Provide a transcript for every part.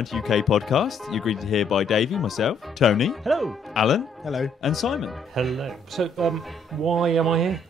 welcome to the Ubuntu UK podcast. You're greeted here by Davey, myself, Tony, Hello. Alan, Hello. and Simon. Hello. So, um, why am I here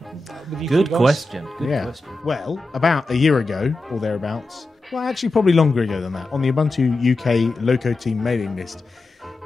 with you Good two guys? question. Good yeah. question. Well, about a year ago, or thereabouts, well, actually, probably longer ago than that, on the Ubuntu UK Loco Team mailing list,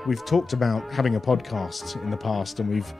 we've talked about having a podcast in the past, and we've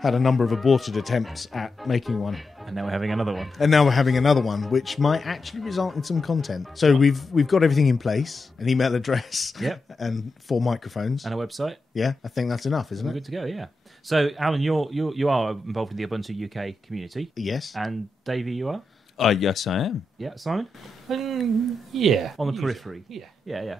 had a number of aborted attempts at making one. And now we're having another one. And now we're having another one, which might actually result in some content. So we've we've got everything in place, an email address, Yep. and four microphones. And a website. yeah, I think that's enough, isn't We're it? good to go, yeah. So, Alan, you're, you you are involved in the Ubuntu UK community. Yes. And Davey, you are? Uh, yes, I am. Yeah, Simon? Um, yeah. On the Usually. periphery. Yeah. Yeah, yeah.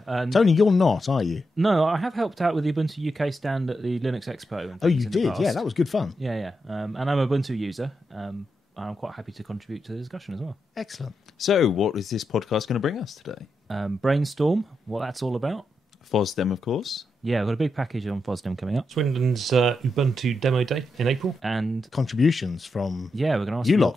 And Tony, you're not, are you? no, I have helped out with the Ubuntu UK stand at the Linux Expo. And Oh, things you in the did. past. Yeah, that was good fun. Yeah, yeah. Um, and I'm a Ubuntu user. Um, and I'm quite happy to contribute to the discussion as well. Excellent. So, what is this podcast going to bring us today? Um, brainstorm, what that's all about. FOSDEM, of course. Yeah, we've got a big package on FOSDEM coming up. Swindon's uh, Ubuntu demo day in April. And Contributions from yeah, we're going to ask You you your lot.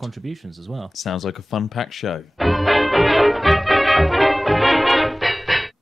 contributions as well. Sounds like a fun packed show.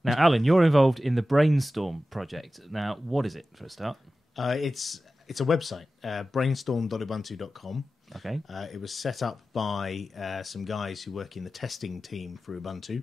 Now, Alan, you're involved in the Brainstorm project. Now, what is it for a start? Uh, it's it's a website, uh, brainstorm.ubuntu.com. Okay. Uh, it was set up by uh, some guys who work in the testing team for Ubuntu,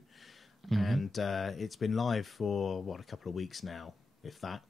and uh, it's been live for what a couple of weeks now, if that.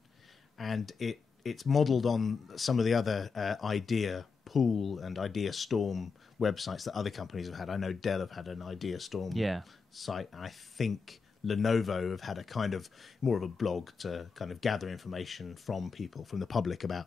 And it it's modelled on some of the other uh, Idea Pool and Idea Storm websites that other companies have had. I know Dell have had an Idea Storm Yeah. site, and I think Lenovo have had a kind of more of a blog to kind of gather information from people, from the public about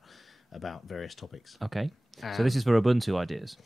about various topics. Okay. so this is for Ubuntu ideas.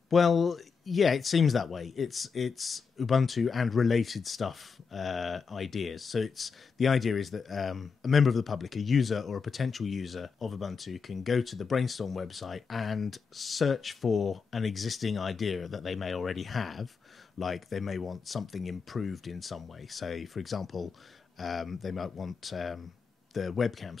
Well, yeah, it seems that way. It's it's Ubuntu and related stuff uh, ideas. So it's the idea is that um, a member of the public, a user or a potential user of Ubuntu, can go to the Brainstorm website and search for an existing idea that they may already have. Like they may want something improved in some way. Say, for example, um, they might want um, the webcam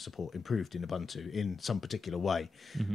support improved in Ubuntu in some particular way.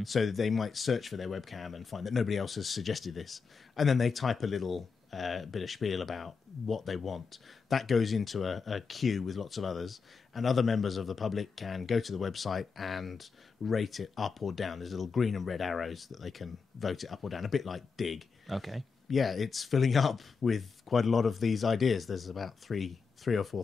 So they might search for their webcam and find that nobody else has suggested this, and then they type a little uh, bit of spiel about what they want. That goes into a, a queue with lots of others, and other members of the public can go to the website and rate it up or down. There's little green and red arrows that they can vote it up or down, a bit like Digg Okay. yeah, it's filling up with quite a lot of these ideas. There's about three, three or four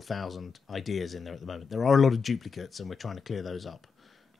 thousand ideas in there at the moment. There are a lot of duplicates, and we're trying to clear those up.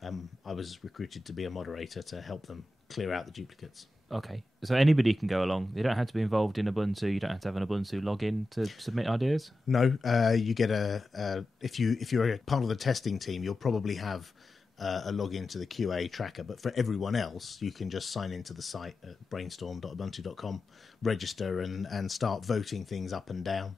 Um, I was recruited to be a moderator to help them clear out the duplicates. Okay. So anybody can go along. You don't have to be involved in Ubuntu. You don't have to have an Ubuntu login to submit ideas. No, uh, you get a, a if you if you're a part of the testing team, you'll probably have uh, a login to the QA tracker. But for everyone else, you can just sign into the site at brainstorm.ubuntu.com, register, and and start voting things up and down,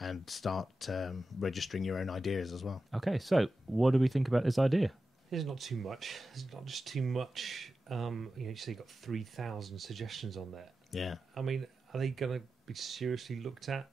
and start um, registering your own ideas as well. Okay. So what do we think about this idea? There's not too much. There's not just too much. Um, you know, you say you got 3,000 suggestions on there. Yeah. I mean, are they going to be seriously looked at?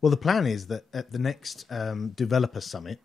Well, the plan is that at the next um, developer summit,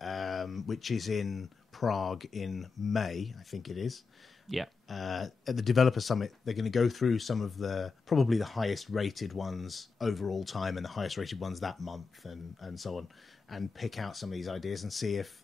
um, which is in Prague in May, I think it is. Yeah. Uh, at the developer summit, they're going to go through some of the probably the highest rated ones overall time and the highest rated ones that month, and and so on, and pick out some of these ideas and see if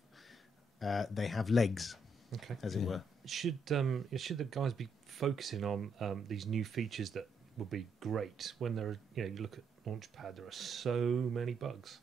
uh, they have legs, Okay. as it were. Should um, should the guys be focusing on um, these new features that would be great when there are you know you look at Launchpad there are so many bugs.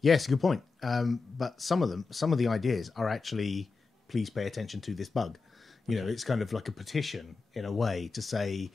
Yes, good point. Um, but some of them, some of the ideas are actually, please pay attention to this bug. You know, it's kind of like a petition in a way to say,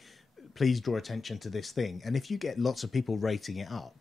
please draw attention to this thing. And if you get lots of people rating it up,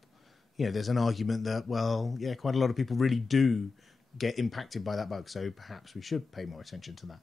you know, there's an argument that, well, yeah, quite a lot of people really do get impacted by that bug. So perhaps we should pay more attention to that.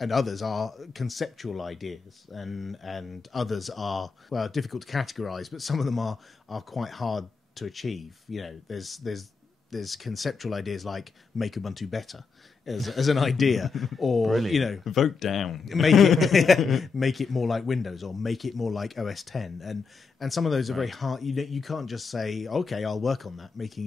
And others are conceptual ideas, and and others are well difficult to categorize, but some of them are are quite hard to achieve. You know, there's there's there's conceptual ideas like make Ubuntu better as as an idea, or you know Vote down. make it make it more like Windows or make it more like OS 10 and and some of those are very hard. You know, you can't just say okay I'll work on that making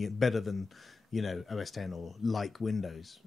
it better than you know OS 10 or like Windows.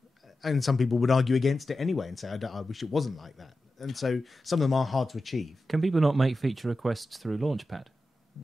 And some people would argue against it anyway and say I, don't- I wish it wasn't like that. And so some of them are hard to achieve. Can people not make feature requests through Launchpad?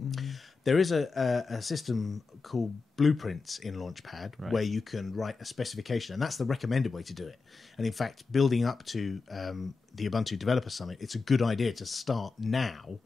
Mm. There is a, a, a system called Blueprints in Launchpad Right. where you can write a specification, and that's the recommended way to do it. And in fact, building up to um, the Ubuntu Developer Summit, it's a good idea to start now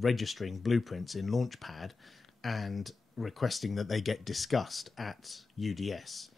registering blueprints in Launchpad and requesting that they get discussed at UDS.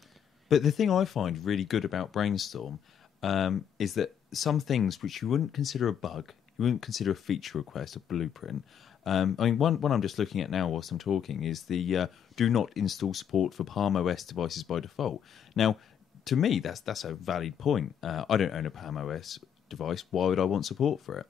But the thing I find really good about Brainstorm um, is that some things which you wouldn't consider a bug, you wouldn't consider a feature request, a blueprint. Um, I mean, one, one I'm just looking at now whilst I'm talking is the uh, do not install support for Palm OS devices by default. Now, to me, that's that's a valid point. Uh, I don't own a Palm OS device. Why would I want support for it?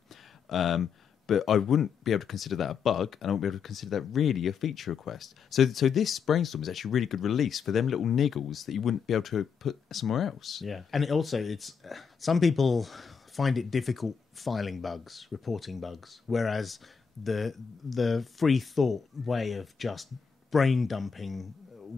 Um, but I wouldn't be able to consider that a bug, and I wouldn't be able to consider that really a feature request. So, so this brainstorm is actually really good release for them little niggles that you wouldn't be able to put somewhere else. Yeah. And it also, it's some people find it difficult filing bugs, reporting bugs, whereas the the free thought way of just brain dumping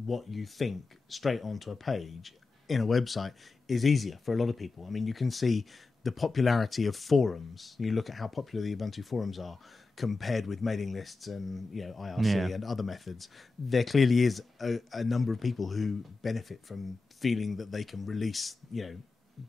what you think straight onto a page in a website is easier for a lot of people. I mean, you can see the popularity of forums. You look at how popular the Ubuntu forums are compared with mailing lists and you know IRC Yeah. and other methods. There clearly is a, a number of people who benefit from feeling that they can release you know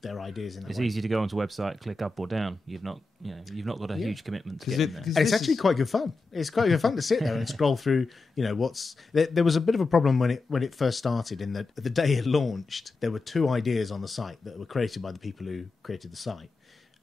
their ideas in that It's way. easy to go onto a website, click up or down. You've not, you know, you've not got a Yeah. huge commitment to 'Cause get it- in there. 'cause- And it's actually is- quite good fun. It's quite good fun to sit there and scroll through. You know what's there, there was a bit of a problem when it when it first started. In that the day it launched, there were two ideas on the site that were created by the people who created the site,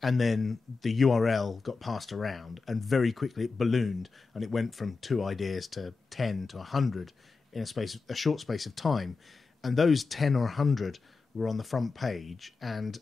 and then the URL got passed around, and very quickly it ballooned, and it went from two ideas to ten to hundred in a space a short space of time, and those ten or hundred were on the front page and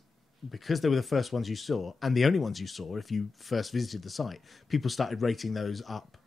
because they were the first ones you saw and the only ones you saw if you first visited the site, people started rating those up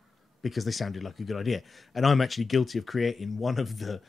because they sounded like a good idea. And I'm actually guilty of creating one of the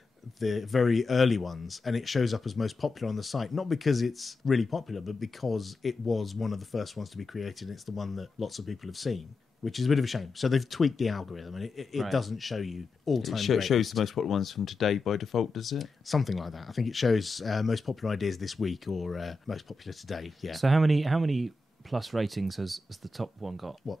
the very early ones and it shows up as most popular on the site not because it's really popular but because it was one of the first ones to be created and it's the one that lots of people have seen which is a bit of a shame. So they've tweaked the algorithm and it, it, it Right. doesn't show you all It time sho- shows the most popular ones from today by default, does it? something like that. I think it shows uh, most popular ideas this week or uh, most popular today. Yeah. So how many how many plus ratings has, has the top one got? What,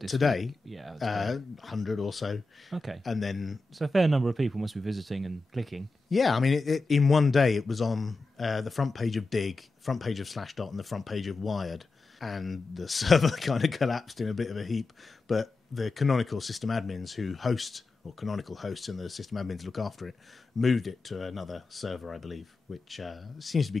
today? week? Yeah. uh, 100 or so okay. and then So a fair number of people must be visiting and clicking. Yeah, I mean, it, it, in one day, it was on uh, the front page of Digg, front page of Slashdot, and the front page of Wired, and the server kind of collapsed in a bit of a heap. But the Canonical system admins who host, or Canonical hosts, and the system admins look after it, moved it to another server, I believe, which uh, seems to be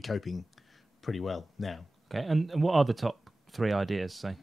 coping pretty well now. Okay. And what are the top three ideas? Say.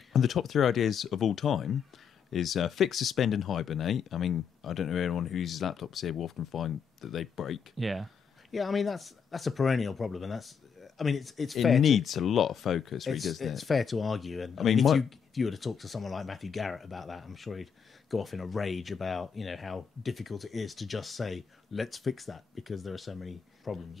And the top three ideas of all time is uh, fix, suspend, and hibernate. I mean, I don't know anyone who uses laptops here will often find that they break. Yeah. Yeah, I mean that's that's a perennial problem, and that's, I mean, it's it's It fair. to- needs a lot of focus, really, it's, doesn't it's it? fair to argue. And I, I mean, mean, if, my- you, if you were to talk to someone like Matthew Garrett about that, I'm sure he'd go off in a rage about you know how difficult it is to just say let's fix that because there are so many problems.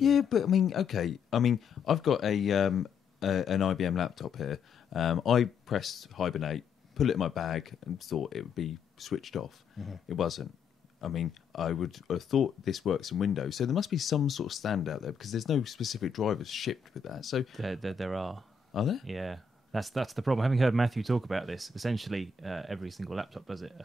Yeah, but I mean, okay. I mean, I've got a, um, a an IBM laptop here. Um, I pressed hibernate, put it in my bag, and thought it would be switched off. It wasn't. I mean, I would have thought this works in Windows, so there must be some sort of stand out there because there's no specific drivers shipped with that. So, There, there, there are. are there? Yeah. That's that's the problem. Having heard Matthew talk about this, essentially uh, every single laptop does it a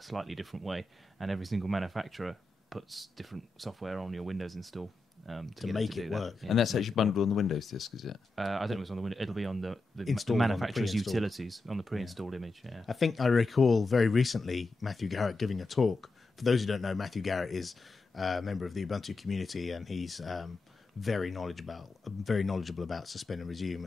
slightly different way, and every single manufacturer puts different software on your Windows install um, to, To get make to it work. Yeah, and that's actually bundled on the Windows disk, is it? Uh, I don't know if it's on the window. It'll be on the, the, the Installed on the manufacturer's utilities on the pre-installed image. Yeah. I think I recall very recently Matthew Garrett giving a talk. For those who don't know, Matthew Garrett is a member of the Ubuntu community, and he's um, very knowledgeable about very knowledgeable about suspend and resume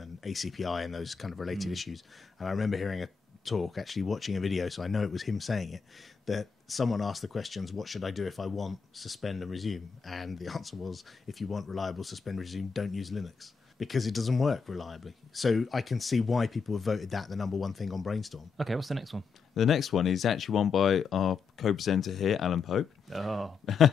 and ACPI and those kind of related issues. And I remember hearing a talk, actually watching a video, so I know it was him saying it. That someone asked the questions, "What should I do if I want suspend and resume?" And the answer was, "If you want reliable suspend resume, don't use Linux." Because it doesn't work reliably. So I can see why people have voted that the number one thing on Brainstorm. Okay. What's the next one? The next one is actually one by our co-presenter here, Alan Pope. Oh,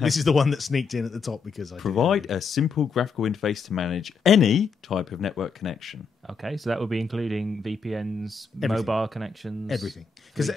this is the one that sneaked in at the top because I Provide a simple graphical interface to manage any type of network connection. okay. So that would be including VPNs, Everything. mobile connections, everything. Because uh,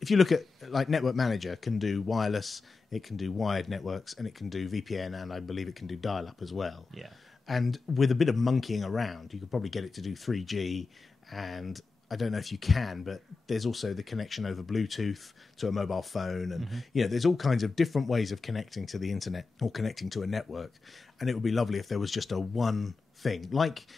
if you look at like Network Manager, can do wireless, it can do wired networks, and it can do VPN, and I believe it can do dial-up as well. Yeah. And with a bit of monkeying around, you could probably get it to do 3G and I don't know if you can, but there's also the connection over Bluetooth to a mobile phone, and mm-hmm. you know, there's all kinds of different ways of connecting to the internet or connecting to a network. And it would be lovely if there was just a one thing, like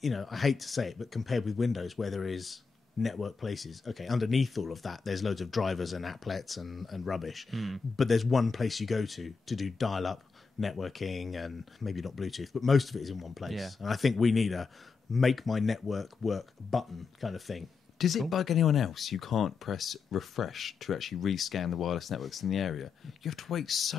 you know, I hate to say it, but compared with Windows, where there is network places, okay, underneath all of that, there's loads of drivers and applets and, and rubbish, hmm. but there's one place you go to to do dial up networking and maybe not Bluetooth, but most of it is in one place. Yeah. And I think we need a make my network work button kind of thing. Does it bug anyone else? You can't press refresh to actually rescan the wireless networks in the area. You have to wait so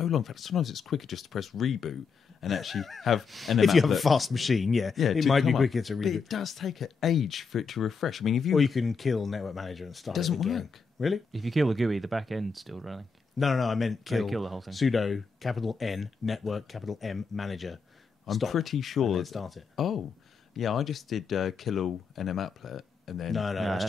long. In fact, sometimes it's quicker just to press reboot and actually have an if you have a fast machine, yeah, yeah, it might be come up. quicker to But it does take an age for it to refresh. I mean, if you, Or you can kill Network Manager and start Doesn't it again. work. Really? If you kill the GUI, the back end's still running. No, no, no. I meant kill, kill the whole thing. sudo capital N network capital M manager. I'm Stop, pretty and sure. then that- start it. oh, yeah, I just did uh, kill all NM applet and then No, no, No, that's, that's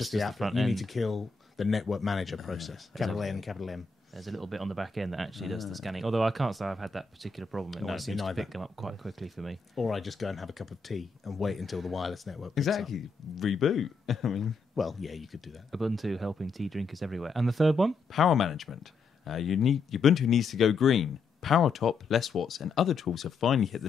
just the just the app. front You need end. to kill the network manager process. Capital okay. N, capital M. There's a little bit on the back end that actually does the scanning. Although I can't say I've had that particular problem. It No, always me seems to neither. pick them up quite quickly for me. Or I just go and have a cup of tea and wait until the wireless network. picks up. exactly reboot. I mean, Well, yeah, you could do that. Ubuntu helping tea drinkers everywhere. And the third one? power management. Uh, you need Ubuntu needs to go green. PowerTop, less watts, and other tools have finally hit the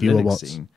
Fewer Linux watts. scene.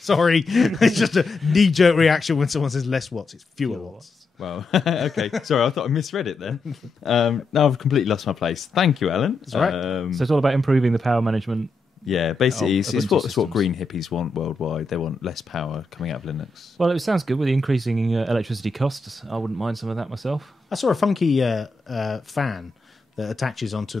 Sorry, it's just a knee-jerk reaction when someone says less watts. It's fewer, Fewer watts. Well, okay. Sorry, I thought I misread it then. Um, now I've completely lost my place. Thank you, Alan. all right. Um, So it's all about improving the power management. yeah, basically, Oh, it's, it's what, it's what green hippies want worldwide. They want less power coming out of Linux. Well, it sounds good with the increasing uh, electricity costs. I wouldn't mind some of that myself. I saw a funky uh, uh, fan that attaches onto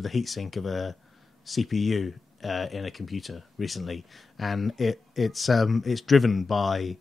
the heatsink of a CPU uh, in a computer recently, and it it's um, it's driven by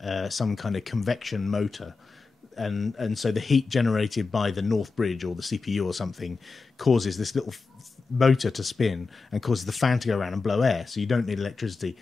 uh, some kind of convection motor. And and so the heat generated by the North Bridge or the CPU or something causes this little motor to spin and causes the fan to go around and blow air. So you don't need electricity.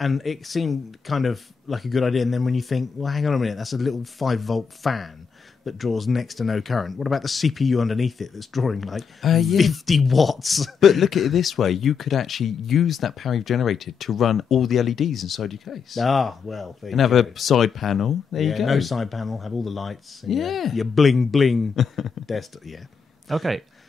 And it seemed kind of like a good idea. And then when you think, well, hang on a minute, that's a little five volt fan that draws next to no current. What about the CPU underneath it that's drawing like Uh, yeah. 50 watts? But look at it this way: you could actually use that power you've generated to run all the LEDs inside your case, ah, well, there and have go. a side panel. There yeah, you go. No side panel, have all the lights. And your- Yeah. Your, bling bling desktop. Yeah. Okay,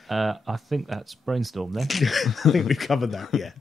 uh, I think that's brainstorm then. I think we've covered that, yeah.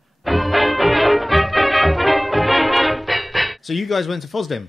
So you guys went to FOSDEM.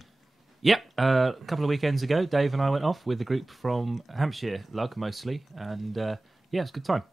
Yep, uh, a couple of weekends ago, Dave and I went off with a group from Hampshire, Lug mostly, and uh, yeah, it's a good time.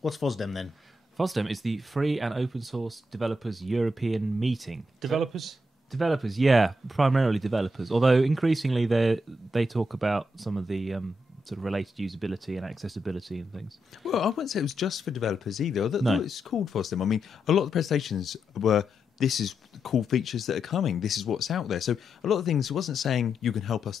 What's FOSDEM then? FOSDEM is the Free and Open Source Developers European Meeting. Developers. Developers, yeah, primarily developers. Although increasingly they they talk about some of the um, sort of related usability and accessibility and things. Well, I wouldn't say it was just for developers either. I thought No. it's called FOSDEM. I mean, a lot of the presentations were this is cool features that are coming. This is what's out there. So a lot of things it wasn't saying you can help us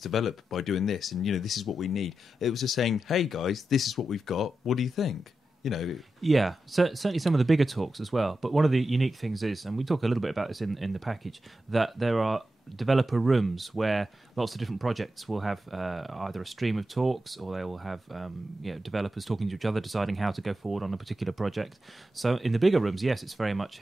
develop by doing this, and you know this is what we need. It was just saying, hey guys, this is what we've got. What do you think? You know, Yeah, so, certainly some of the bigger talks as well. But one of the unique things is, and we talk a little bit about this in, in the package, that there are developer rooms where lots of different projects will have uh, either a stream of talks or they will have um, you know, developers talking to each other, deciding how to go forward on a particular project. So in the bigger rooms, yes, it's very much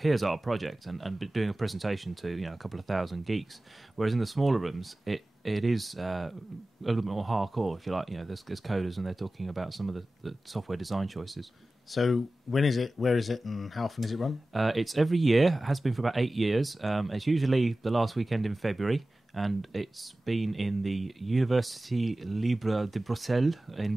here's our project and, and doing a presentation to you know a couple of thousand geeks. Whereas in the smaller rooms, it it is uh, a little bit more hardcore, if you like. You know, there's, there's coders and they're talking about some of the, the software design choices. So when is it? Where is it? And how often is it run? Uh, it's every year, It has been for about eight years. Um, it's usually the last weekend in February, and it's been in the Université Libre de Bruxelles in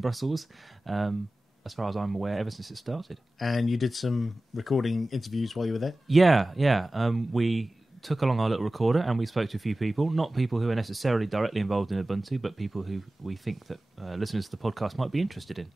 Brussels, um, as far as I'm aware, ever since it started. And you did some recording interviews while you were there. Yeah, yeah. Um, we took along our little recorder and we spoke to a few people, not people who are necessarily directly involved in Ubuntu, but people who we think that uh, listeners to the podcast might be interested in.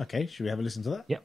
Okay, should we have a listen to that? Yep.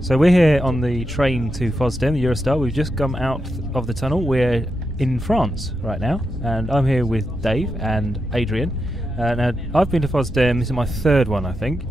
So we're here on the train to Fosdem, the Eurostar. We've just come out of the tunnel. We're in France right now, and I'm here with Dave and Adrian. Uh, now, I've been to Fosdem. This is my third one, I think.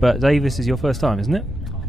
But Dave, this is your first time, isn't it?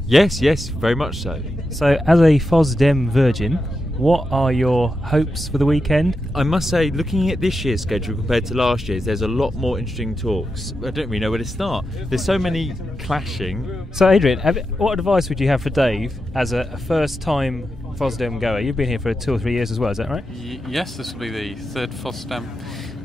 Yes, yes, very much so. So, as a Fosdem virgin, what are your hopes for the weekend? I must say, looking at this year's schedule compared to last year's, there's a lot more interesting talks. I don't really know where to start. There's so many clashing. So, Adrian, have, what advice would you have for Dave as a, a first-time Fosdem goer? You've been here for two or three years as well, is that right? Y- yes, this will be the third FOSDEM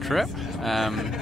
trip. Um,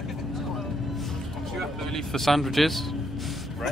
Only for sandwiches.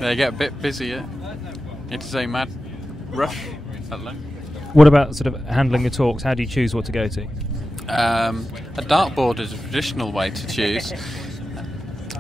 They get a bit busier. It's a mad rush. Hello. What about sort of handling the talks? How do you choose what to go to? Um, a dartboard is a traditional way to choose,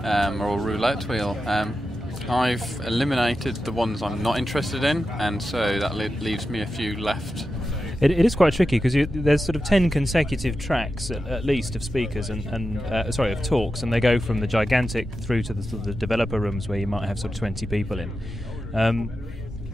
um, or a roulette wheel. Um, I've eliminated the ones I'm not interested in, and so that le- leaves me a few left. It, it is quite tricky because there's sort of ten consecutive tracks at, at least of speakers and, and uh, sorry of talks, and they go from the gigantic through to the, sort of the developer rooms where you might have sort of twenty people in. Um,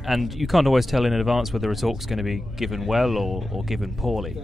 and you can't always tell in advance whether a talk's going to be given well or, or given poorly.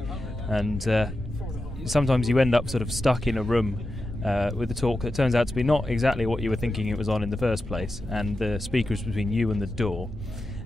And uh, sometimes you end up sort of stuck in a room uh, with a talk that turns out to be not exactly what you were thinking it was on in the first place, and the speaker is between you and the door.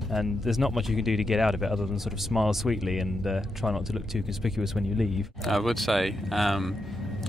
And there's not much you can do to get out of it other than sort of smile sweetly and uh, try not to look too conspicuous when you leave. I would say um,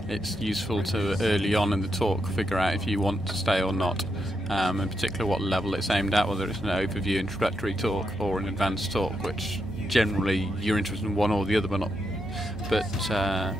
it's useful to early on in the talk figure out if you want to stay or not, um, in particular what level it's aimed at, whether it's an overview introductory talk or an advanced talk, which generally you're interested in one or the other, but not. But uh,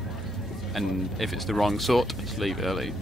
and if it's the wrong sort, just leave early.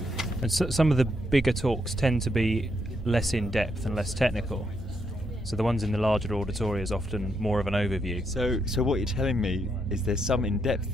And so, some of the bigger talks tend to be less in depth and less technical. So the ones in the larger auditorium is often more of an overview. So, so what you're telling me is there's some in-depth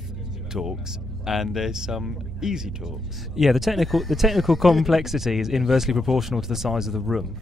talks and there's some easy talks. Yeah, the technical the technical complexity is inversely proportional to the size of the room.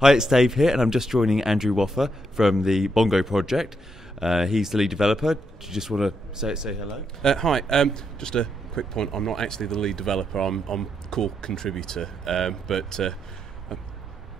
Hi, it's Dave here, and I'm just joining Andrew Woffer from the Bongo project. Uh, he's the lead developer. Do you just want to say say hello? Uh, hi, um, just a quick point. I'm not actually the lead developer. I'm I'm core contributor, um, but uh,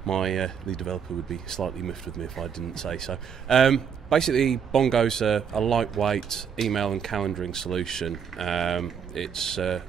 my uh, lead developer would be slightly miffed with me if I didn't say so. Um, basically, Bongo's a, a, lightweight email and calendaring solution. Um, it's a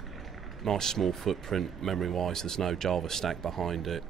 nice small footprint memory-wise. There's no Java stack behind it,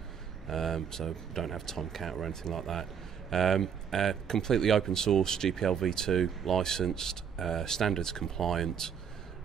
um, so don't have Tomcat or anything like that. Um, uh, completely open source, GPL v2 licensed, uh, standards compliant,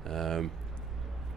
um,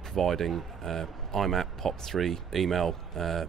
providing uh, IMAP POP3 email uh,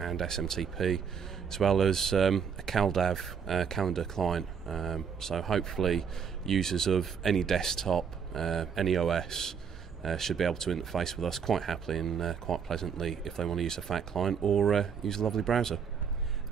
and SMTP, as well as um, a CalDAV uh, calendar client. Um, so hopefully, users of any desktop, uh, any OS. Uh, should be able to interface with us quite happily and uh, quite pleasantly if they want to use a fat client or uh, use a lovely browser.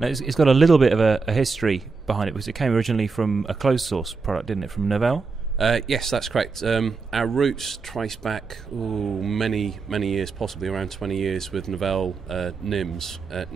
Now it's, it's got a little bit of a, a, history behind it because it came originally from a closed source product, didn't it, from Novell? Uh, yes, that's correct. Um, our roots trace back ooh, many, many years, possibly around 20 years, with Novell uh, NIMS uh,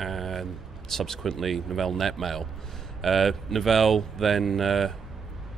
and subsequently Novell Netmail. Uh, Novell then, uh,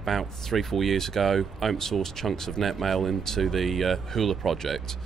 about three, four years ago, open sourced chunks of Netmail into the uh, Hula project.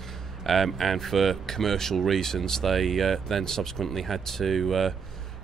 Um, and for commercial reasons, they uh, then subsequently had to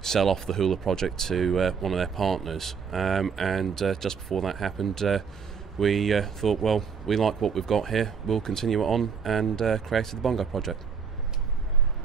sell off the Hula project to uh, one of their partners. Um, and uh, just before that happened, uh, we uh, thought, well, we like what we've got here, we'll continue it on, and uh, created the Bongo project.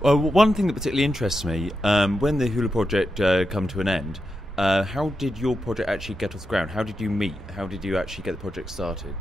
Well, one thing that particularly interests me um, when the Hula project uh, come to an end. how did your project actually get off the ground? How did you meet? How did you actually get the project started?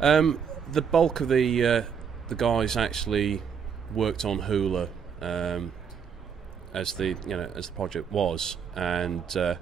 Um, the bulk of the the guys actually worked on Hula um, as the you know as the project was, and uh,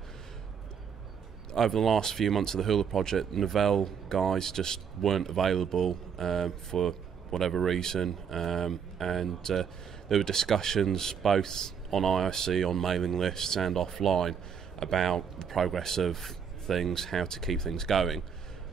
over the last few months of the Hula project, Novell guys just weren't available um, for whatever reason, um, and uh, there were discussions both on IRC, on mailing lists, and offline about the progress of things, how to keep things going,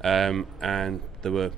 um, and there were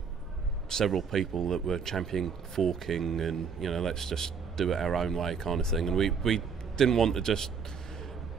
several people that were championing forking and you know let's just do it our own way kind of thing, and we we didn't want to just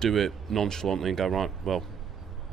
do it nonchalantly and go right. Well,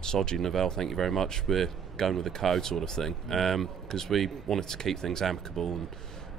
Soji Novell, thank you very much. We're going with the code sort of thing because um, we wanted to keep things amicable and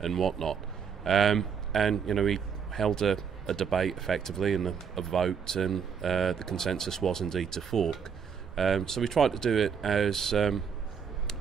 and whatnot. Um, and you know, we held a, a debate effectively and a, a vote, and uh, the consensus was indeed to fork. Um, so we tried to do it as um,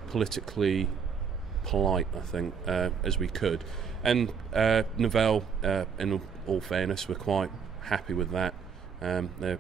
politically polite, I think, uh, as we could. And uh, Novell, uh, in all fairness, were quite happy with that. Um, they're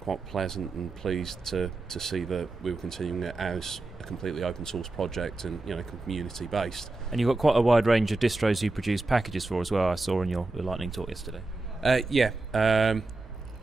quite pleasant and pleased to, to see that we were continuing it as a completely open source project and you know community based. And you've got quite a wide range of distros you produce packages for as well. I saw in your, Lightning talk yesterday. Uh, yeah, um,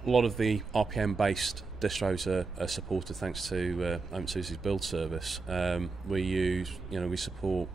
a lot of the RPM based distros are, are, supported thanks to uh, OpenSUSE's build service. Um, we use you know we support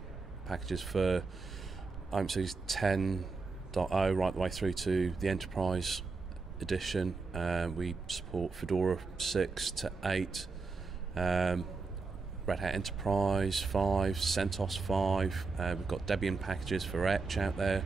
packages for OpenSUSE 10 right the way through to the enterprise edition. Um, we support Fedora 6 to 8, um, Red Hat Enterprise 5, CentOS 5. Uh, we've got Debian packages for Etch out there.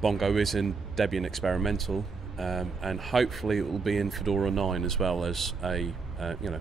Bongo is in Debian Experimental, um, and hopefully it will be in Fedora 9 as well as a uh, you know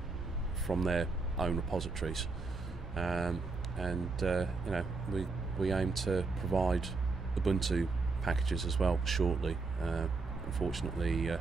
from their own repositories. Um, and uh, you know we we aim to provide Ubuntu packages as well shortly. Uh, unfortunately, uh,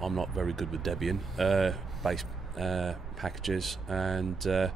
I'm not very good with Debian uh, based uh, packages, and uh,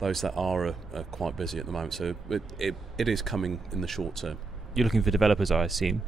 those that are, are are quite busy at the moment. So it, it, it is coming in the short term. You're looking for developers, I assume.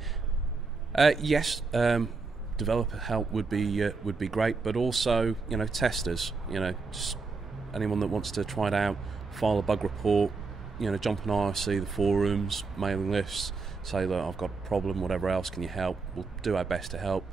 Uh, yes, um, developer help would be uh, would be great, but also you know testers. You know, just anyone that wants to try it out, file a bug report. You know, jump on IRC, the forums, mailing lists, say that I've got a problem, whatever else, can you help? We'll do our best to help.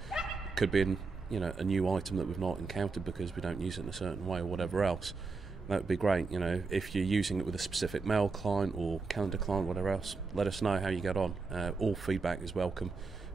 Could be in, you know a new item that we've not encountered because we don't use it in a certain way or whatever else. That would be great. You know, if you're using it with a specific mail client or calendar client, whatever else, let us know how you get on. Uh, all feedback is welcome.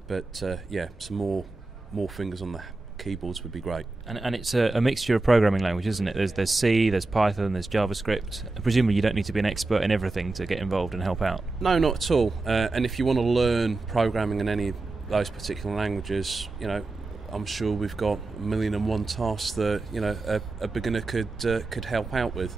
But uh, yeah, some more more fingers on the keyboards would be great. And, and it's a, a mixture of programming language, isn't it? There's there's C, there's Python, there's JavaScript. Presumably, you don't need to be an expert in everything to get involved and help out. No, not at all. Uh, and if you want to learn programming in any of those particular languages, you know, I'm sure we've got a million and one tasks that you know a, a beginner could uh, could help out with.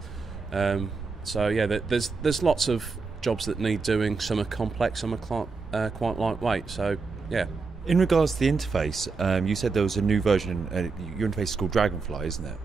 Um, so yeah, there's there's lots of jobs that need doing. Some are complex, some are quite, uh, quite lightweight. So yeah, In regards to the interface, um, you said there was a new version. Uh, your interface is called Dragonfly, isn't it?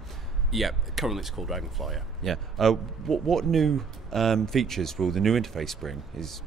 yeah. Currently, it's called Dragonfly. Yeah. Yeah. Uh, what what new um, features will the new interface bring? Is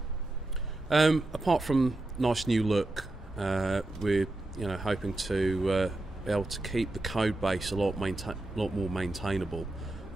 Um, apart from nice new look, uh, we're you know hoping to uh, be able to keep the code base a lot maintain, lot more maintainable,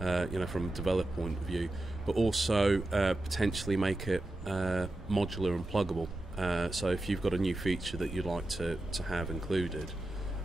uh, you know from a developer point of view, but also uh, potentially make it uh, modular and pluggable. Uh, so if you've got a new feature that you'd like to, to have included,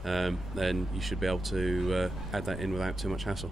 um, then you should be able to uh, add that in without too much hassle.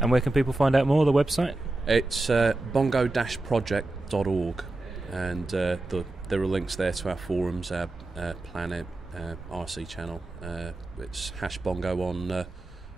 And where can people find out more? The website. It's uh, bongo-project.org, and uh, the, there are links there to our forums, our uh, Planet, uh, RC channel. Uh, it's hash bongo on uh,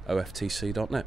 oftc.net.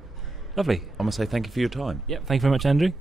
Lovely. I must say thank you for your time. Yep. Thank you very much, Andrew.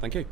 Thank you.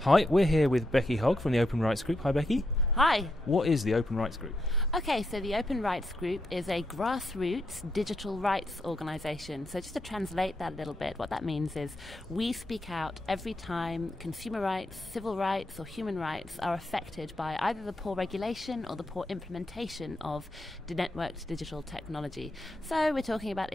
Hi, we're here with Becky Hogge from the Open Rights Group. Hi, Becky. Hi. What is the Open Rights Group? Okay, so the Open Rights Group is a grassroots digital rights organisation. So, just to translate that a little bit, what that means is we speak out every time consumer rights, civil rights, or human rights are affected by either the poor regulation or the poor implementation of the networked digital technology. So, we're talking about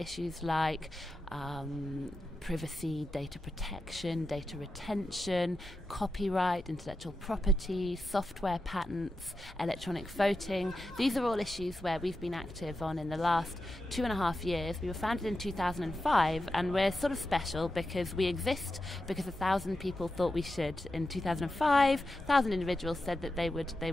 issues like um, privacy, data protection, data retention, copyright, intellectual property, software patents, electronic voting. These are all issues where we've been active on in the last two and a half years. We were founded in 2005 and we're sort of special because we exist because a thousand people thought we should. In 2005, a thousand individuals said that they would, they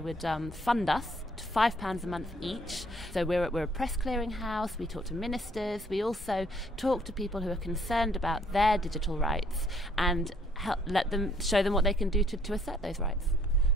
would um, fund us five pounds a month each. So we're we're a press clearinghouse. We talk to ministers. We also talk to people who are concerned about their digital rights and help let them show them what they can do to, to assert those rights.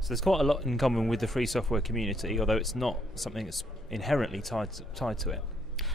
So there's quite a lot in common with the free software community, although it's not something that's inherently tied to, tied to it.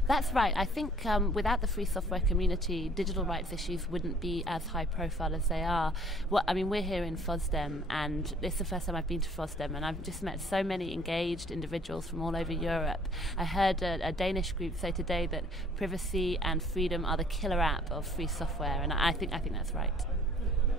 That's right. I think um, without the free software community, digital rights issues wouldn't be as high profile as they are. Well, I mean, we're here in FOSDEM, and it's the first time I've been to FOSDEM, and I've just met so many engaged individuals from all over Europe. I heard a, a Danish group say today that privacy and freedom are the killer app of free software, and I think I think that's right.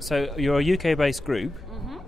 So you're a UK-based group,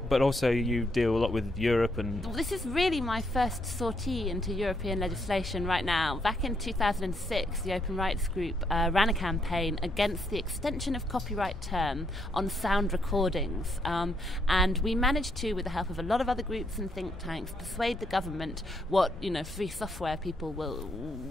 but also you deal a lot with Europe and Well, this is really my first sortie into European legislation right now. Back in 2006, the Open Rights Group uh, ran a campaign against the extension of copyright term on sound recordings. Um, and we managed to, with the help of a lot of other groups and think tanks, persuade the government what you know free software people will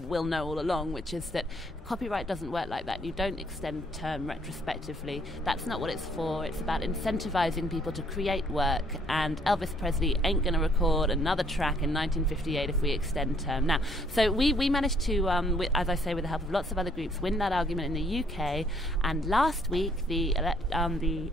will know all along, which is that copyright doesn't work like that. You don't extend term retrospectively. That's not what it's for. It's about incentivizing people to create work. And Elvis Presley ain't going to record another track in 1958 if we extend term. Now, so we, we managed to, um, wi- as I say, with the help of lots of other groups, win that argument in the UK. And last week, the um, the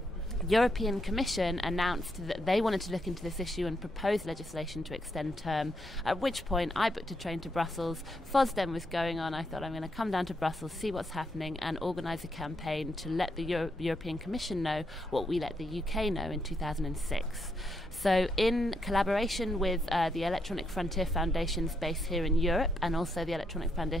European Commission announced that they wanted to look into this issue and propose legislation to extend term. At which point, I booked a train to Brussels. FOSDEM was going on. I thought I'm going to come down to Brussels, see what's happening, and organise a campaign to let the Euro- European Commission know what we let the UK know in 2006. So, in collaboration with uh, the Electronic Frontier Foundation's base here in Europe and also the Electronic Frontier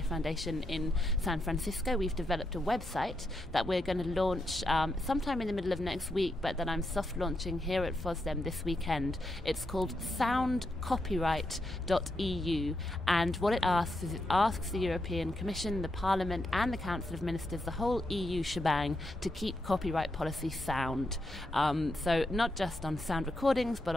Foundation in San Francisco, we've developed a website that we're going to launch um, sometime in the middle of next week, but that I'm soft launching here at FOSDEM this weekend. It's called soundcopyright.eu, and what it asks is it asks the European Commission, the Parliament, and the Council of Ministers, the whole EU shebang, to keep copyright policy sound. Um, so, not just on sound recordings, but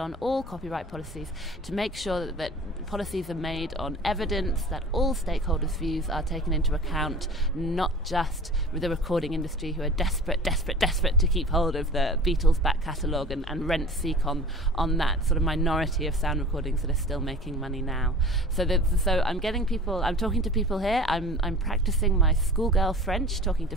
on all copyright policies to make sure that, that policies are made on evidence, that all stakeholders' views are taken into account, not just the recording industry who are desperate, desperate, desperate to keep hold of the Beatles back catalogue and, and rent seek on, on that sort of minority of sound recordings that are still making money now. So, that, so I'm getting people, I'm talking to people here, I'm, I'm practicing my schoolgirl French, talking to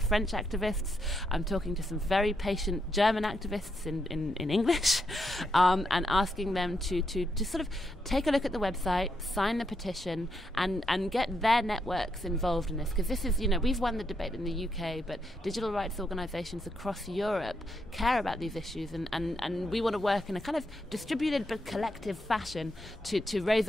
French activists, I'm talking to some very patient German activists in, in, in English, um, and asking them to, to, to sort of take a look at the website, sign the petition, and, and get their networks involved in this. Because this is, you know, we've won the debate in the UK, but digital rights organisations across Europe care about these issues, and, and, and we want to work in a kind of distributed but collective fashion to, to raise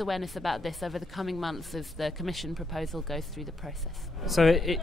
awareness about this over the coming months as the Commission proposal goes through the process. So it,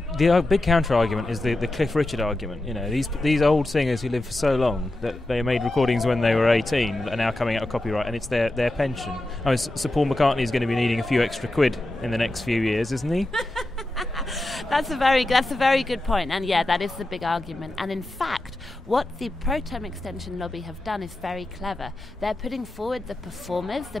the uh, big counter argument is the, the Cliff Richard argument. You know, these these old singers who lived for so long that they made recordings when they were 18 that are now coming out of copyright, and it's their, their pension. I mean, Sir Paul McCartney is going to be needing a few extra quid in the next few years, isn't he? that's a very that's a very good point, and yeah, that is the big argument. And in fact, what the pro term extension lobby have done is very clever. They're putting forward the performers, the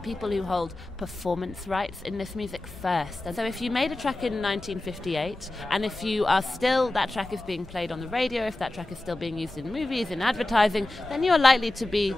people who hold performance rights in this music first. And so, if you made a track in 1958, and if you are still that track is being played on the radio, if that track is still being used in movies, in advertising, then you are likely to be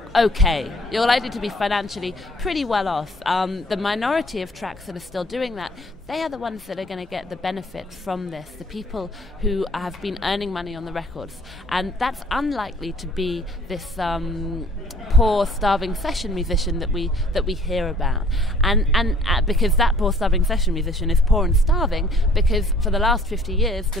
okay. You're likely to be financially pretty well off. Um, the minority of tracks that are still doing that, they are the ones that are going to get the benefit from this, the people who have been earning money on the records. And that's unlikely to be this um, poor, starving session musician that we that we hear about. And and uh, because that poor, starving session musician is poor and starving because for the last 50 years, the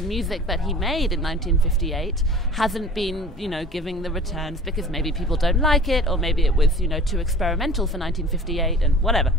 music that he made in 1958 hasn't been, you know, giving the returns because maybe people don't like it or maybe it was, you know, too experimental for 1958 and whatever.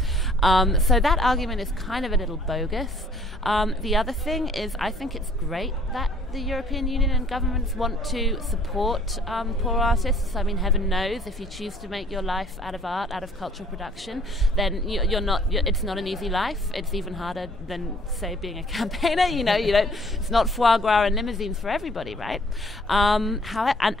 Um, so that argument is kind of a little bogus. Um, the other thing is, I think it's great that the European Union and governments want to support um, poor artists. I mean, heaven knows if you choose to make your life out of art, out of cultural production, then you're not. You're, it's not an easy life. It's even harder than, say, being a campaigner. You know, you don't. It's not foie gras and limousines for everybody, right? Um, how, and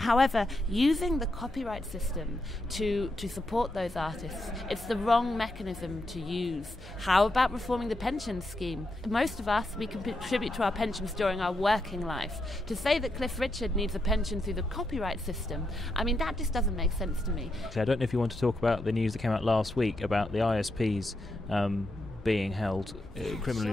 however, using the copyright system to to support those artists, it's the wrong mechanism to use. How about reforming the pension scheme? Most of us we contribute to our pensions during our working life. To say that Cliff Richard needs a pension through the copyright system, I mean that just doesn't make sense to me. I don't know if you want to talk about the news that came out last week about the ISPs. Um, being held uh, criminally sure.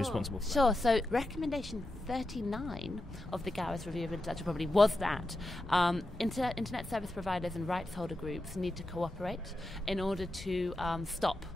responsible. Sure. So, recommendation 39 of the Gowers Review of Intellectual Property was that um, inter- internet service providers and rights holder groups need to cooperate in order to um, stop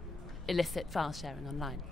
illicit file sharing online.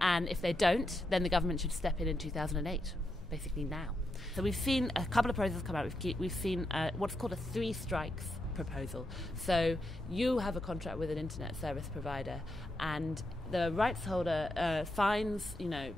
And if they don't, then the government should step in in 2008, basically now. So we've seen a couple of proposals come out. We've, we've seen uh, what's called a three strikes proposal. So you have a contract with an internet service provider, and the rights holder uh, finds, you know,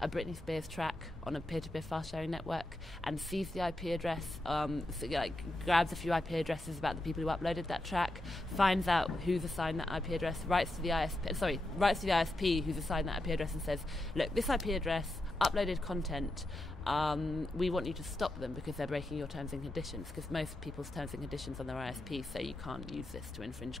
a Britney Spears track on a peer-to-peer file sharing network and sees the IP address, um, so, like grabs a few IP addresses about the people who uploaded that track, finds out who's assigned that IP address, writes to the ISP, sorry, writes to the ISP who's assigned that IP address and says, look, this IP address uploaded content um, we want you to stop them because they're breaking your terms and conditions. Because most people's terms and conditions on their ISP say you can't use this to infringe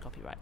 copyright.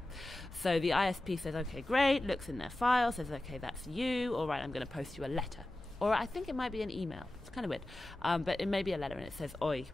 So the ISP says, okay, great, looks in their file, says, okay, that's you. All right, I'm going to post you a letter. Or I think it might be an email. It's kind of weird. Um, but it may be a letter and it says, oi,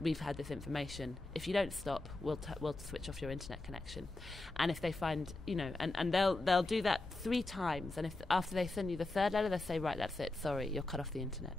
we've had this information. If you don't stop, we'll t- we'll switch off your internet connection. And if they find, you know, and, and they'll they'll do that three times. And if after they send you the third letter, they say, right, that's it. Sorry, you're cut off the internet.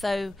So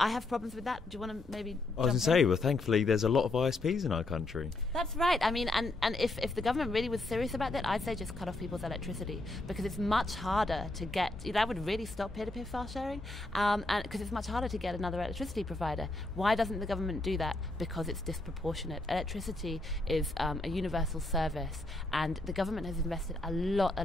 I have problems with that. Do you want to maybe? I was going to say, well, thankfully, there's a lot of ISPs in our country. That's right. I mean, and, and if, if the government really was serious about that, I'd say just cut off people's electricity because it's much harder to get. That would really stop peer-to-peer file sharing, um, and because it's much harder to get another electricity provider. Why doesn't the government do that? Because it's disproportionate. Electricity is um, a universal service, and the government has invested a lot, a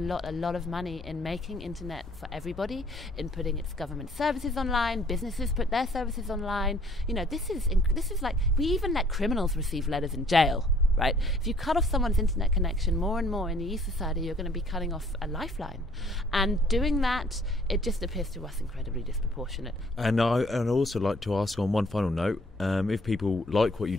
lot, a lot of money in making internet for everybody, in putting its government services online. Businesses put their services online. You know, this is this is like we even let criminals receive letters in jail right? If you cut off someone's internet connection more and more in the East Society, you're going to be cutting off a lifeline. And doing that, it just appears to us incredibly disproportionate. And I and also like to ask on one final note um, if people like what you're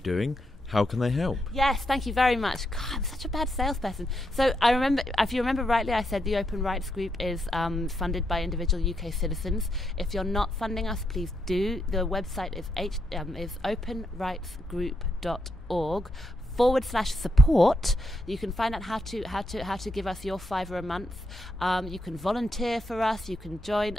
doing, how can they help? Yes, thank you very much. God, I'm such a bad salesperson. So I remember, if you remember rightly, I said the Open Rights Group is um, funded by individual UK citizens. If you're not funding us, please do. The website is h um, is openrightsgroup.org forward slash support. You can find out how to how to how to give us your fiver a month. Um, you can volunteer for us. You can join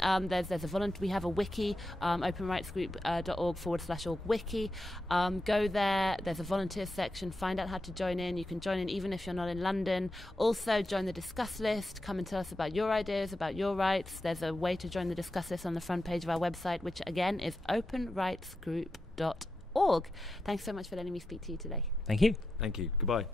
um, there's there's a volunteer we have a wiki um, openrightsgroup.org forward slash org wiki. Um, go there. There's a volunteer section. Find out how to join in. You can join in even if you're not in London. Also join the discuss list. Come and tell us about your ideas about your rights. There's a way to join the discuss list on the front page of our website which again is openrightsgroup.org org. Thanks so much for letting me speak to you today. Thank you. Thank you. Goodbye.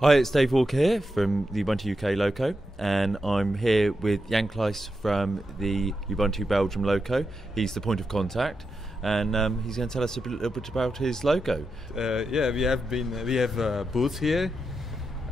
Hi, it's Dave Walker here from the Ubuntu UK Loco, and I'm here with Jan Kleis from the Ubuntu Belgium Loco. He's the point of contact, and um, he's going to tell us a little bit about his logo. Uh, yeah, we have been we have a booth here.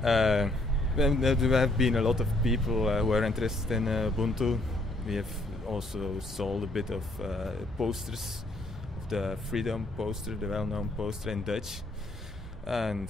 Uh, and there have been a lot of people uh, who are interested in uh, Ubuntu. We have also sold a bit of uh, posters, the Freedom poster, the well-known poster in Dutch, and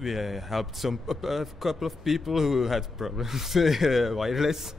we uh, helped some a, couple of people who had problems wireless,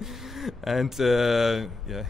and uh, yeah,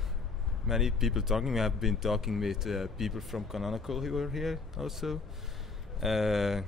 many people talking. We have been talking with uh, people from Canonical who were here also. Uh,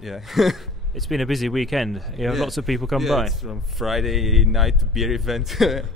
yeah. It's been a busy weekend. You have Yeah. lots of people come yeah, by. it's from Friday night beer event. it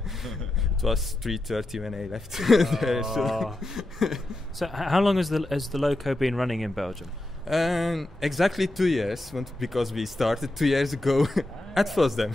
was 3:30 when I left. there, so. So, how long has the has the loco been running in Belgium? Um, exactly two years, because we started two years ago at FOSDEM.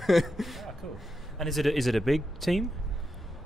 And is it a, is it a big team?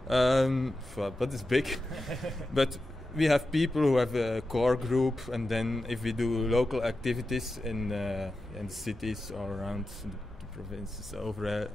Um, well, but it's big. but we have people who have a core group, and then if we do local activities in uh, in cities or around the, provinces, over uh,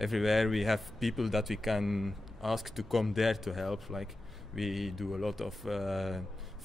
everywhere, we have people that we can ask to come there to help. Like we do a lot of uh,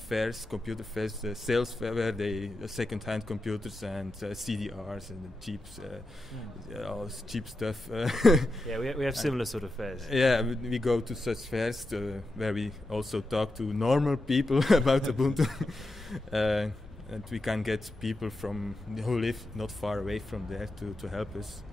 fairs, computer fairs, uh, sales fair where they uh, second-hand computers and uh, CDRs and cheap, uh, uh, cheap stuff. Yeah, we, we have similar sort of fairs. yeah, we, we go to such fairs to, where we also talk to normal people about Ubuntu, uh, and we can get people from who live not far away from there to, to help us.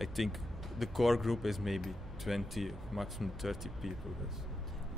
I think the core group is maybe 20, maximum 30 people.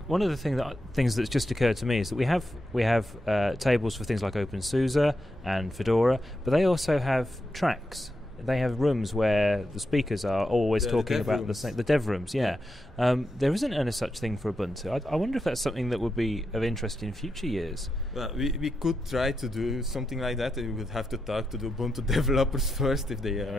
One of the thing that things that's just occurred to me is that we have we have uh, tables for things like OpenSUSE and Fedora, but they also have tracks. They have rooms where the speakers are always The- the talking dev about the rooms. same, the dev rooms. Yeah, um, there isn't any such thing for Ubuntu. I, I wonder if that's something that would be of interest in future years. Well, we, we could try to do something like that. We would have to talk to the Ubuntu developers first if they are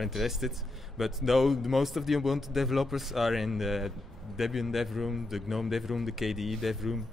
interested. But no, most of the Ubuntu developers are in the Debian dev room, the GNOME dev room, the KDE dev room.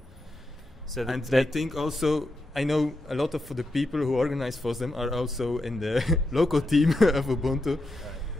So and I think also, I know a lot of the people who organize FOSDEM are also in the local team of Ubuntu.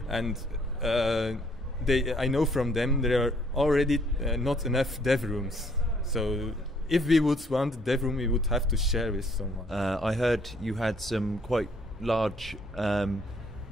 And uh, they, I know from them there are already uh, not enough dev rooms. So if we would want dev room, we would have to share with someone. Uh, I heard you had some quite large um,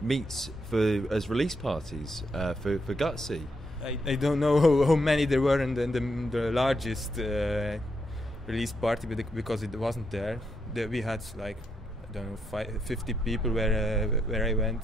meets for as release parties uh, for for Gutsy. I, I don't know how, how many there were in the, in the, the largest uh, release party but because it wasn't there. There we had like I don't know fi 50 people where uh, where I went,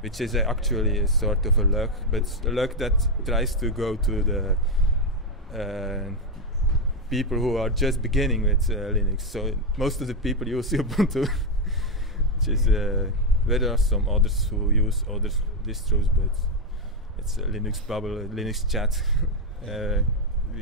which is uh, actually a sort of a luck, but a luck that tries to go to the uh, people who are just beginning with uh, Linux. So most of the people use Ubuntu, which is uh, there are some others who use other distros, but it's a Linux bubble, a Linux chat. uh,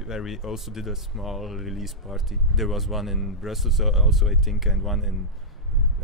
where we also did a small release party. There was one in Brussels also, I think, and one in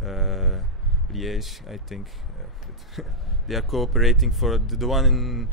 uh, Liège, I think. Uh, they are cooperating for the, the one in,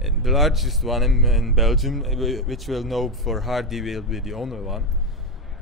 in the largest one in, in Belgium, uh, wh- which will know for Hardy will be the only one.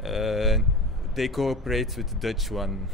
Uh, they cooperate with the Dutch one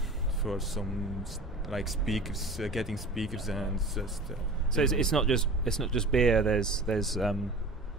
for some like speakers, uh, getting speakers and just. Uh, So it's, it's not just it's not just beer. There's there's um,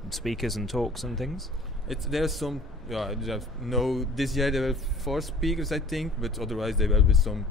speakers and talks and things. It's there's some yeah there's no this year there were four speakers I think but otherwise there will be some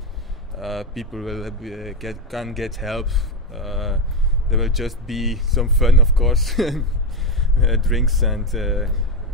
uh, people will have, uh, get can get help uh, there will just be some fun of course uh, drinks and uh,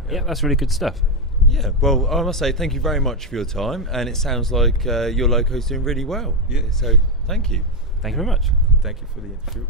Yeah, that's really good stuff. Yeah, well, I must say thank you very much for your time, and it sounds like uh, your loco's doing really well. Yeah. So thank you. Thank you very much. Thank you for the interview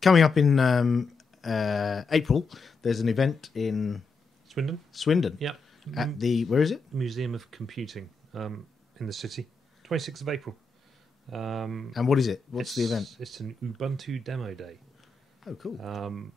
Coming up in um, uh, April, there's an event in Swindon. Swindon Yeah. at the where is it? Museum of Computing um, in the city. 26th of April. Um, And what is it? What's the event? It's an Ubuntu demo day. Oh, cool. Um,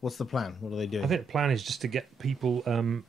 What's the plan? What are they doing? I think the plan is just to get people um,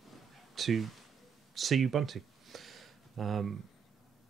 to see Ubuntu. Um,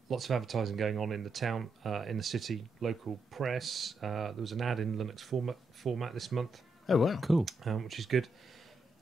lots of advertising going on in the town, uh, in the city, local press. Uh, there was an ad in Linux format, format this month, oh wow. Cool. um, which is good.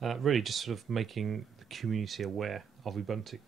Uh, really, just sort of making the community aware of Ubuntu.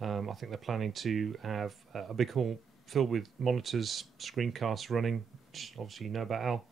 Um, I think they're planning to have uh, a big hall filled with monitors, screencasts running, which obviously you know about Al.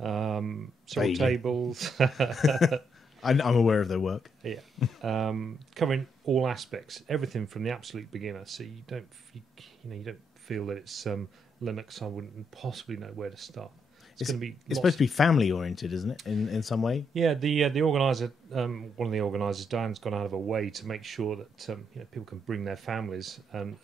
Um, several Vaguely. tables. I'm, I'm aware of their work. Yeah, um, covering all aspects, everything from the absolute beginner. So you don't, you, you know, you don't feel that it's um, Linux. I wouldn't possibly know where to start. It's, It's- going to be. It's supposed to be family oriented, isn't it? In in some way. Yeah, the uh, the organizer, um, one of the organisers, Diane's gone out of her way to make sure that um, you know people can bring their families and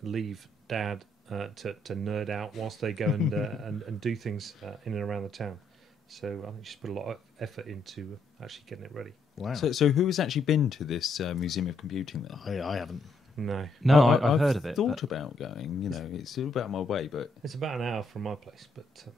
leave dad uh, to to nerd out whilst they go and uh, and, and do things uh, in and around the town. So I think she's put a lot of effort into actually getting it ready. Wow. So, so who has actually been to this uh, Museum of Computing then? I, I haven't. No, No, I- I, I've, I've heard of it. Thought but- about going. You know, it's still about my way, but it's about an hour from my place, but. Uh,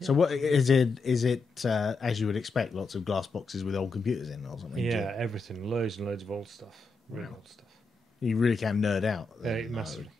So what is it? Is it uh, as you would expect? Lots of glass boxes with old computers in, or something. Yeah, everything. Loads and loads of old stuff. Really Wow. old stuff. you really can nerd out. Then, massively.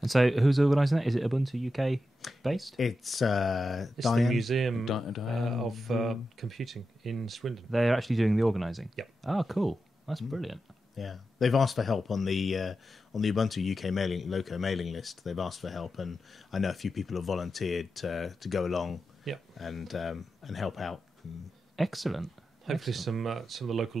Cool. And so, who's organising that? Is it Ubuntu UK based? It's uh, It's Diane. the Museum Di- uh, of uh, Computing in Swindon. They're actually doing the organising. Yep. Oh, cool. That's brilliant. Yeah, they've asked for help on the uh, on the Ubuntu UK mailing loco mailing list. They've asked for help, and I know a few people have volunteered to to go along Yep. and um, and help out. And Excellent. Hopefully, some uh, some of the local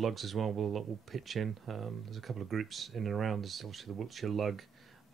lugs as well will will pitch in. Um, there's a couple of groups in and around. There's obviously the Wiltshire Lug,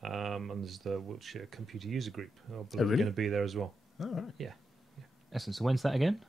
um, and there's the Wiltshire Computer User Group. I believe Oh, really? going to be there as well. all right. Excellent. So, when's that again?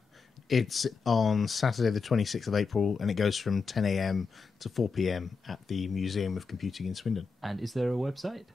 It's on Saturday, the 26th of April, and it goes from 10 a.m. to 4 p.m. at the Museum of Computing in Swindon. And is there a website?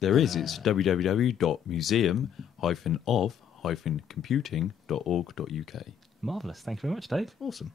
there is. It's www.museum-of-computing.org.uk. Marvelous. Thank you very much, Dave. Awesome.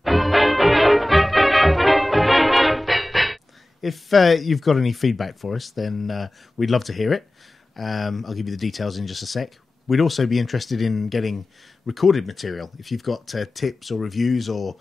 If uh, you've got any feedback for us, then uh, we'd love to hear it. Um, I'll give you the details in just a sec. We'd also be interested in getting recorded material. If you've got uh, tips or reviews or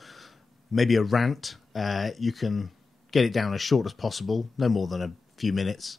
maybe a rant, uh, you can get it down as short as possible, no more than a few minutes,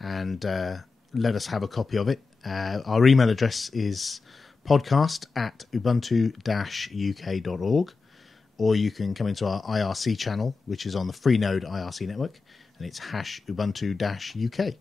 and uh, let us have a copy of it. Uh, our email address is podcast at ubuntu-uk.org or you can come into our IRC channel, which is on the Freenode IRC network, and it's hash ubuntu-uk.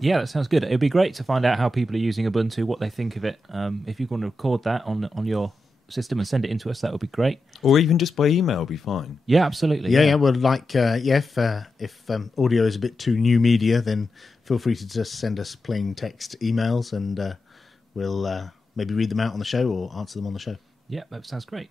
Yeah, that sounds good. It'd be great to find out how people are using Ubuntu, what they think of it. Um, if you want to record that on on your system and send it in to us, that would be great. Or even just by email would be fine. Yeah, absolutely. Yeah, yeah. Well, like, uh, yeah, if uh, if um, audio is a bit too new media, then feel free to just send us plain text emails, and uh, we'll uh, maybe read them out on the show or answer them on the show. Yeah, that sounds great.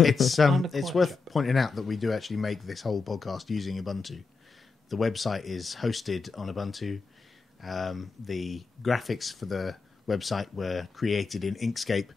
It's um, it's worth pointing out that we do actually make this whole podcast using Ubuntu. The website is hosted on Ubuntu. Um, the graphics for the website were created in Inkscape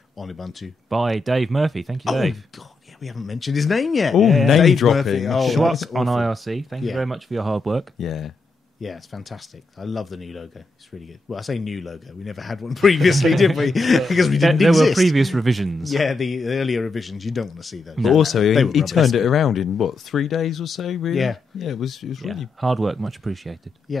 on Ubuntu. By Dave Murphy. Thank you, Dave. Oh God, yeah, we haven't mentioned his name yet. Oh, Yeah. name Dave dropping. Murphy. Oh, Schwuk that's on. IRC. Thank you Yeah. very much for your hard work. Yeah. Yeah, it's fantastic. I love the new logo. It's really good. Well, I say new logo. We never had one previously, did we? because we didn't there were exist. previous revisions. Yeah, the, the earlier revisions. You don't want to see those. But also, They he, he turned it around in what three days or so. Really? Yeah. yeah. It was. It was Yeah. really. Hard work, much appreciated. Yeah,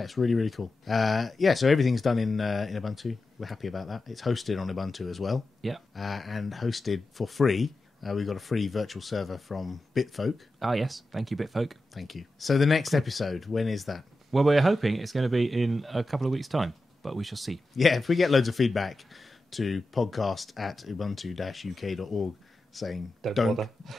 it's really really cool. Uh, yeah, so everything's done in uh, in Ubuntu. We're happy about that. It's hosted on Ubuntu as well, Yeah. uh, and hosted for free. Uh, we got a free virtual server from Bitfolk. Ah, yes. Thank you, Bitfolk. Thank you. So the next episode, when is that? Well, we're hoping it's going to be in a couple of weeks' time, but we shall see. Yeah, if we get loads of feedback to podcast at ubuntu-uk.org saying Don't don't bother."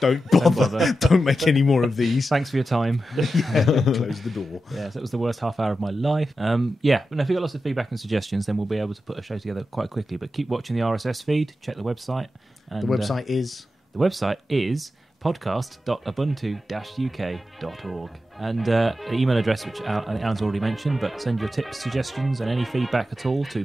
don't bother, bother. don't make any more of these. Thanks for your time. Close the door. Yes, that was the worst half hour of my life. Um, yeah, but if we got lots of feedback and suggestions, then we'll be able to put a show together quite quickly. But keep watching the RSS feed, check the website. And, The uh, website is the website is podcast.ubuntu-uk.org. And uh, the email address, which Al- I think Alan's already mentioned, but send your tips, suggestions, and any feedback at all to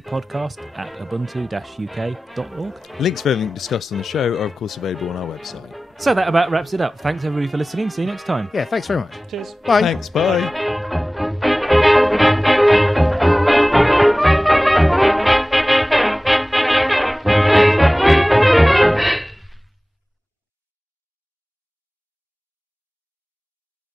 podcast at ubuntu-uk.org. Links for everything discussed on the show are, of course, available on our website. So that about wraps it up. Thanks everybody for listening. See you next time. yeah. Thanks very much. Cheers. Bye. Thanks. Bye.